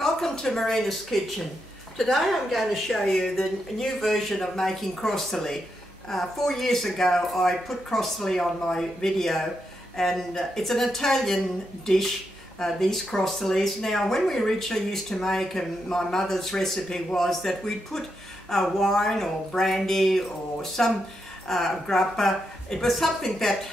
Welcome to Marina's Kitchen. Today I'm going to show you the new version of making crostoli. Uh, four years ago I put crostoli on my video and uh, it's an Italian dish, uh, these crostolis. Now when we originally used to make them, my mother's recipe was that we'd put uh, wine or brandy or some uh, grappa. It was something that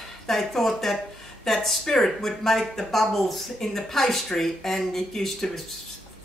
they thought that that spirit would make the bubbles in the pastry and it used to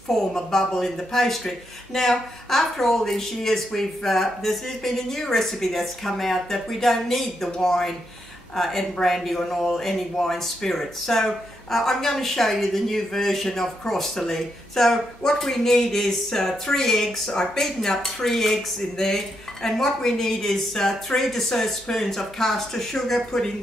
form a bubble in the pastry. Now, after all these years, we've uh, there's, been a new recipe that's come out that we don't need the wine uh, and brandy and all any wine spirits. So uh, I'm going to show you the new version of crostoli. So what we need is uh, three eggs. I've beaten up three eggs in there. And what we need is uh, three dessert spoons of caster sugar put in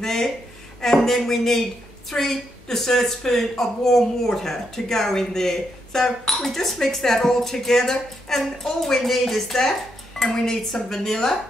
there. And then we need three dessert spoons of warm water to go in there. So we just mix that all together and all we need is that and we need some vanilla.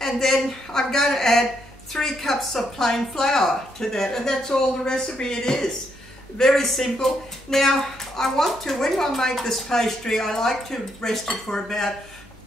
And then I'm going to add three cups of plain flour to that and that's all the recipe it is. Very simple. Now I want to, when I make this pastry, I like to rest it for about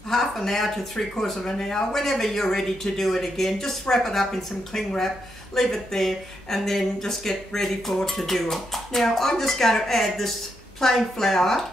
half an hour to three quarters of an hour. Whenever you're ready to do it again, just wrap it up in some cling wrap, leave it there, and then just get ready for to do it. Now I'm just going to add this plain flour.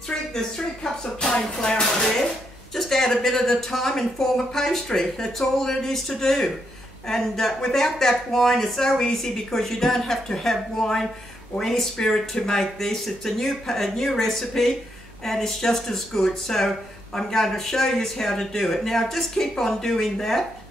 Three, there's three cups of plain flour there. Just add a bit at a time and form a pastry. That's all it is to do. And uh, without that wine, it's so easy because you don't have to have wine or any spirit to make this. It's a new, a new recipe and it's just as good. So I'm going to show you how to do it. Now just keep on doing that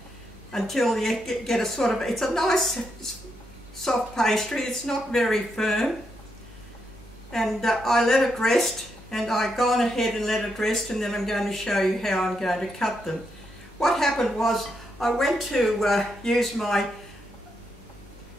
until you get, a sort of, it's a nice soft pastry. It's not very firm and uh, I let it rest and I gone ahead and let it rest and then I'm going to show you how I'm going to cut them. What happened was I went to uh, use my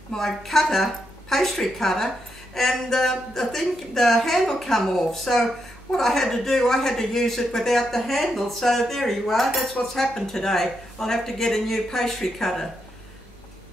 my cutter, pastry cutter, and uh, the thing, the handle come off. So what I had to do, I had to use it without the handle. So there you are, that's what's happened today. I'll have to get a new pastry cutter.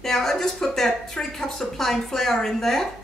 Now I just put that three cups of plain flour in there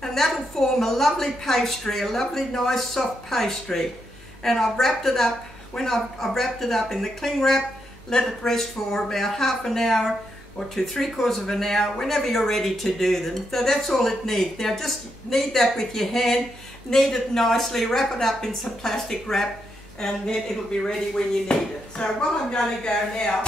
and that'll form a lovely pastry, a lovely nice soft pastry. And I've wrapped it up, when I've, I've wrapped it up in the cling wrap, let it rest for about half an hour or to three quarters of an hour, whenever you're ready to do them. So that's all it needs. Now just knead that with your hand, knead it nicely, wrap it up in some plastic wrap, and then it'll be ready when you need it. So what I'm going to go now,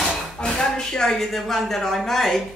I'm going to show you the one that I made,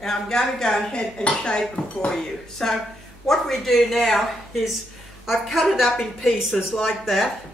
and I'm going to go ahead and shape them for you. So what we do now is I've cut it up in pieces like that.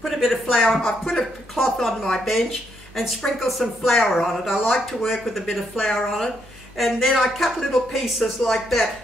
Put a bit of flour, I've put a cloth on my bench and sprinkle some flour on it. I like to work with a bit of flour on it. And then I cut little pieces like that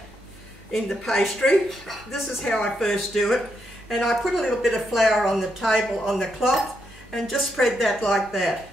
in the pastry. This is how I first do it. And I put a little bit of flour on the table, on the cloth, and just spread that like that.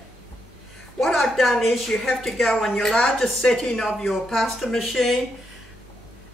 What I've done is you have to go on your largest setting of your pasta machine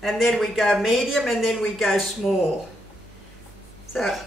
and then we go medium and then we go small. So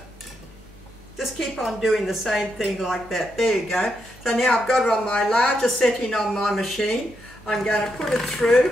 just keep on doing the same thing like that. There you go. So now I've got it on my larger setting on my machine. I'm going to put it through.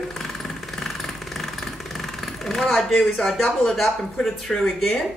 And what I do is I double it up and put it through again.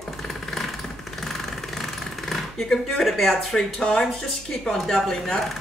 You can do it about three times. Just keep on doubling up.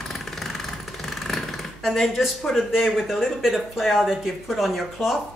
And then just put it there with a little bit of flour that you've put on your cloth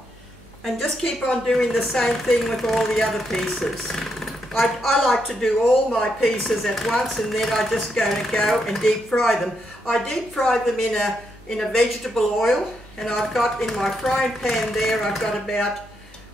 and just keep on doing the same thing with all the other pieces. I, I, like to do all my pieces at once and then I'm just going to go and deep fry them. I deep fry them in a, in a vegetable oil and I've got in my frying pan there I've got about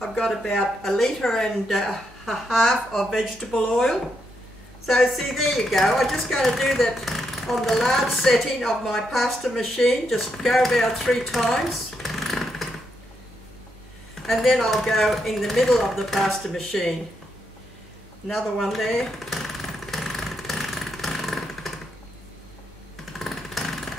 I've got about a litre and a half of vegetable oil. So see there you go, I'm just going to do that on the large setting of my pasta machine, just go about three times and then I'll go in the middle of the pasta machine. Another one there.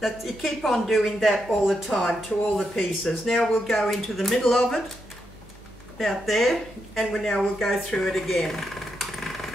That, you keep on doing that all the time to all the pieces. Now we'll go into the middle of it, about there, and we now we'll go through it again.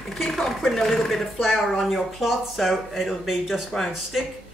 And keep on putting a little bit of flour on your cloth so it'll be just won't stick.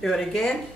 Do it again.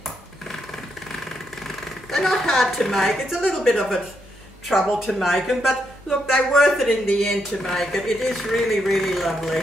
They're not hard to make. It's a little bit of a trouble to make them, but look, they're worth it in the end to make it. It is really, really lovely.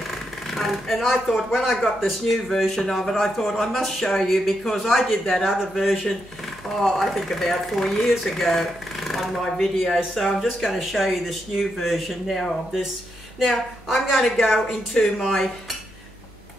And, and I thought when I got this new version of it, I thought I must show you because I did that other version, oh, I think about four years ago on my video. So I'm just going to show you this new version now of this. Now, I'm going to go into my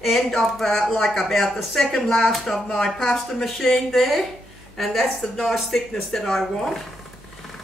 end of uh, like about the second last of my pasta machine there. And that's the nice thickness that I want.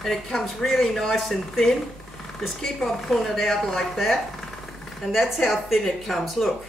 And it comes really nice and thin. Just keep on pulling it out like that. And that's how thin it comes, look.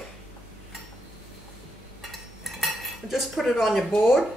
And just put it on your board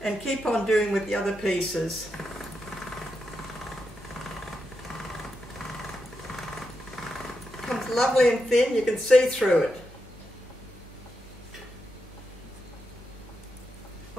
and keep on doing with the other pieces. Comes lovely and thin, you can see through it.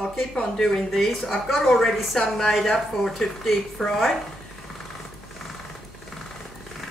I'll keep on doing these. I've got already some made up for to deep fry.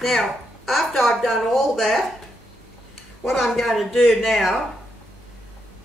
Now, after I've done all that, what I'm going to do now,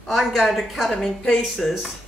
I'm going to cut them in pieces.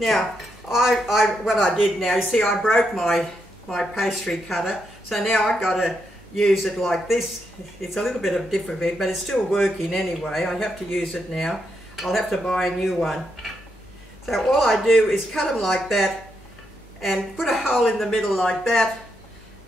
Now, I, I, what I did now, you see I broke my, my pastry cutter, so now I've got to use it like this. It's a little bit of different, but it's still working anyway. I have to use it now. I'll have to buy a new one. So all I do is cut them like that and put a hole in the middle like that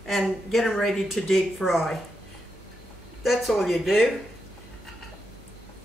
and get them ready to deep fry. That's all you do.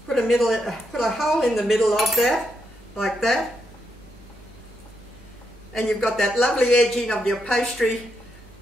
Put a, middle, put a hole in the middle of that, like that. And you've got that lovely edging of your pastry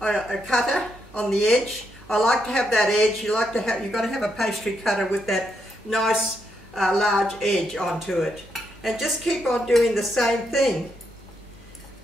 uh, cutter on the edge. I like to have that edge. You like to have, you've got to have a pastry cutter with that nice uh, large edge onto it. And just keep on doing the same thing.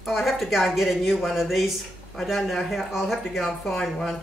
Oh, I have to go and get a new one of these. I don't know how, I'll have to go and find one.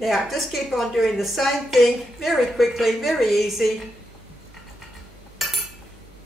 Now, just keep on doing the same thing very quickly, very easy.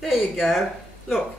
There you go. Look.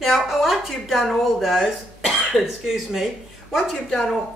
Now, once you've done all those, excuse me, once you've done all,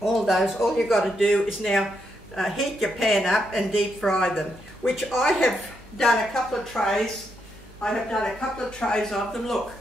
all those, all you've got to do is now uh, heat your pan up and deep fry them, which I have done a couple of trays. I have done a couple of trays of them. Look,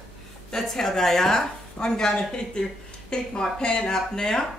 that's how they are. I'm going to heat, the, heat my pan up now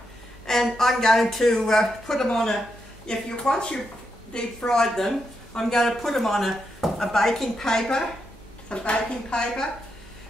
and I'm going to uh, put them on a, if you once you've deep fried them, I'm going to put them on a, a baking paper, some baking paper,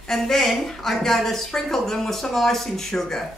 and then I'm going to sprinkle them with some icing sugar.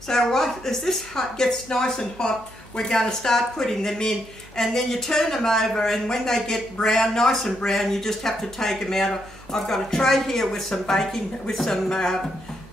So as this gets nice and hot, we're going to start putting them in and then you turn them over and when they get brown, nice and brown, you just have to take them out. I've got a tray here with some baking, with some uh,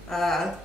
uh,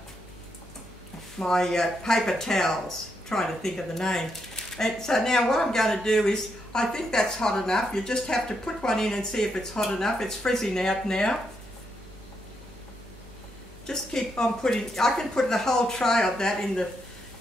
my uh, paper towels, I'm trying to think of the name. And so now what I'm going to do is, I think that's hot enough. You just have to put one in and see if it's hot enough. It's frizzing out now. Just keep on putting, I can put the whole tray of that in the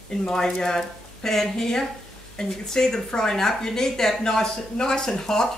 in my uh, pan here and you can see them frying up. You need that nice, nice and hot.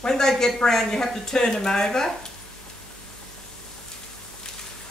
When they get brown you have to turn them over.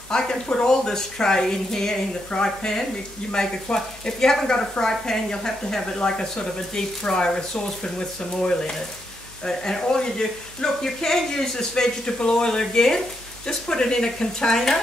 I can put all this tray in here in the fry pan. You, you make it quite, if you haven't got a fry pan you'll have to have it like a sort of a deep fryer, a saucepan with some oil in it. And all you do, look you can use this vegetable oil again. Just put it in a container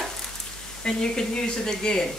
and you can use it again.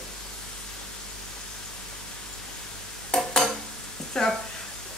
So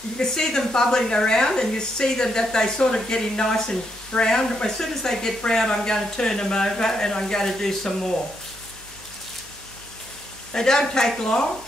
you can see them bubbling around and you see them that they sort of getting nice and brown. As soon as they get brown I'm going to turn them over and I'm going to do some more. They don't take long.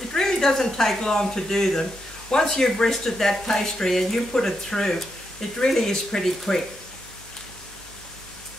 It really doesn't take long to do them. Once you've rested that pastry and you put it through, it really is pretty quick.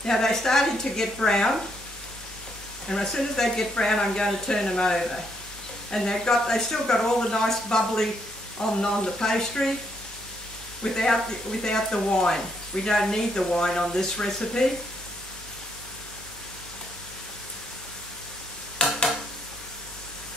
Now they're starting to get brown, and as soon as they get brown, I'm going to turn them over. And they've got, they've still got all the nice bubbly on, on the pastry without the, without the wine. We don't need the wine on this recipe.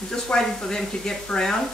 I'm just waiting for them to get brown.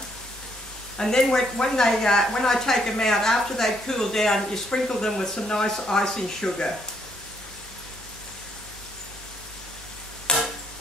And then when, when, they, uh, when I take them out, after they've cooled down, you sprinkle them with some nice icing sugar.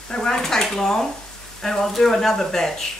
They won't take long and I'll do another batch.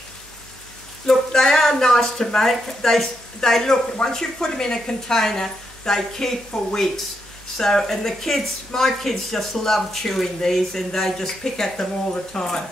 Look, they are nice to make. They, they look, once you put them in a container, they keep for weeks. So, and the kids, my kids just love chewing these and they just pick at them all the time.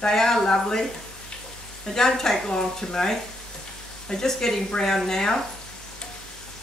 They are lovely. They don't take long to make. They're just getting brown now.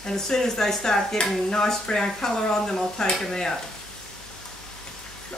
And as soon as they start getting a nice brown colour on them, I'll take them out.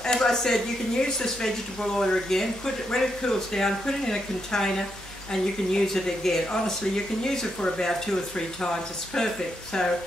As I said, you can use this vegetable oil again. Put it, when it cools down, put it in a container and you can use it again. Honestly, you can use it for about two or three times. It's perfect. So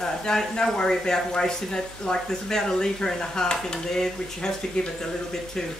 uh, don't, no worry about wasting it. Like there's about a litre and a half in there, which has to give it a little bit to,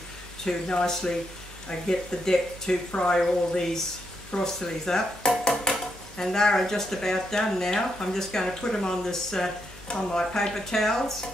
to nicely uh, get the depth to fry all these crostolies up and they are just about done now. I'm just going to put them on this uh, on my paper towels.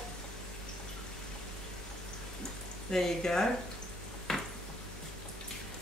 There you go.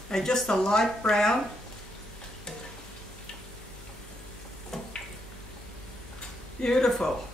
They're just a light brown. Beautiful.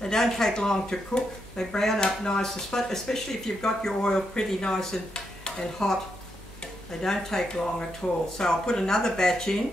They don't take long to cook. They brown up nice, especially if you've got your oil pretty nice and, and hot. They don't take long at all. So I'll put another batch in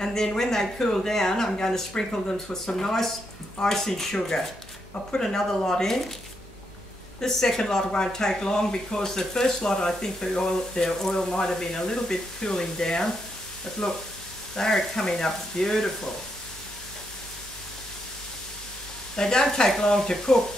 and then when they cool down I'm going to sprinkle them with some nice icing sugar. I'll put another lot in. This second lot won't take long because the first lot I think the oil, the oil might have been a little bit cooling down. But look, they're coming up beautiful. They don't take long to cook.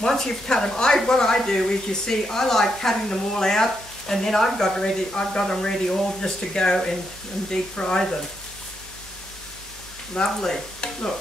Once you've cut them, I, what I do is you see, I like cutting them all out and then I've got ready, I've got them ready all just to go and, and deep fry them. Lovely. Look.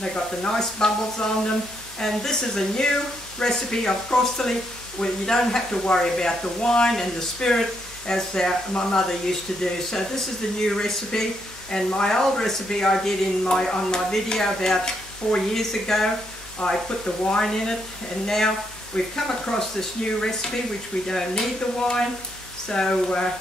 They've got the nice bubbles on them. And this is a new recipe of crostoli where you don't have to worry about the wine and the spirit as my mother used to do. So this is the new recipe. And my old recipe I did in my on my video about four years ago. I put the wine in it and now we've come across this new recipe which we don't need the wine. So, uh,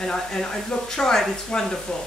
and, I, and I, look, try it, it's wonderful.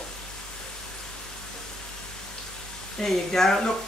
There you go. Look,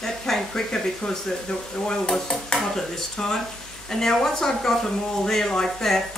that came quicker because the, the oil was hotter this time. And now once I've got them all there like that,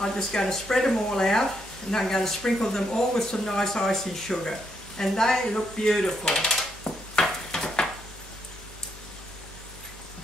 I'm just going to spread them all out and I'm going to sprinkle them all with some nice icing sugar. And they look beautiful.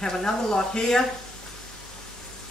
Have another lot here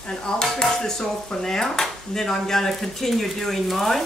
and I'll switch this off for now and then I'm going to continue doing mine.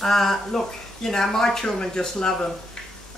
Uh, look, you know, my children just love them.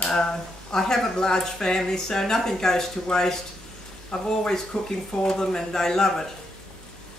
Uh, I have a large family so nothing goes to waste. I'm always cooking for them and they love it.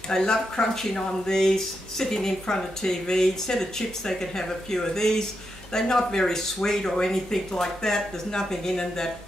They love crunching on these, sitting in front of TV. Instead of chips they can have a few of these. They're not very sweet or anything like that. There's nothing in them that...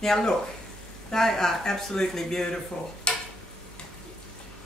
Now look, they are absolutely beautiful.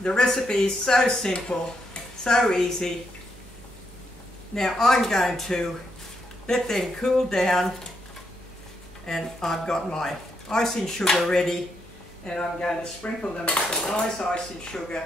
The recipe is so simple, so easy. Now I'm going to let them cool down and I've got my icing sugar ready and I'm going to sprinkle them with some nice icing sugar.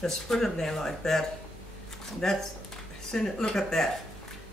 Just put them there like that. And that's, look at that,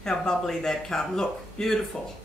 how bubbly that come. Look, beautiful.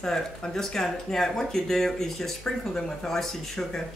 So I'm just going to, now what you do is just sprinkle them with icing sugar,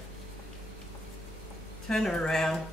turn them around,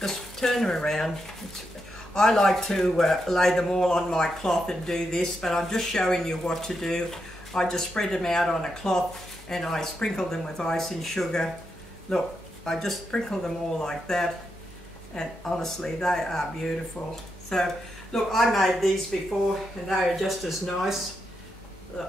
just turn them around. I like to uh, lay them all on my cloth and do this, but I'm just showing you what to do. I just spread them out on a cloth and I sprinkle them with icing sugar. Look, I just sprinkle them all like that and honestly they are beautiful. So look, I made these before and they are just as nice.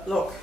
Look,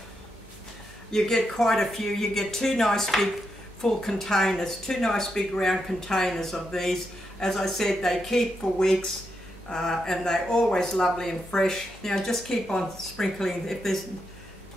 you get quite a few. You get two nice big full containers, two nice big round containers of these. As I said, they keep for weeks uh, and they're always lovely and fresh. Now just keep on sprinkling, if there's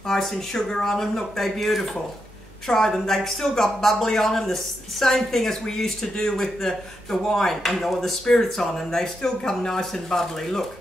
icing sugar on them, look, they're beautiful. Try them, they've still got bubbly on them, the same thing as we used to do with the, the wine and or the spirits on them. They still come nice and bubbly, look,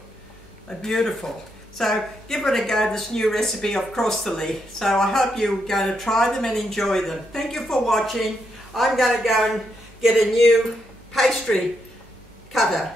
they're beautiful. So give it a go, this new recipe of crostoli. So I hope you're going to try them and enjoy them. Thank you for watching. I'm going to go and get a new pastry cutter.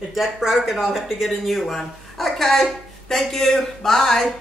If that broke, and I'll have to get a new one. Okay, thank you. Bye.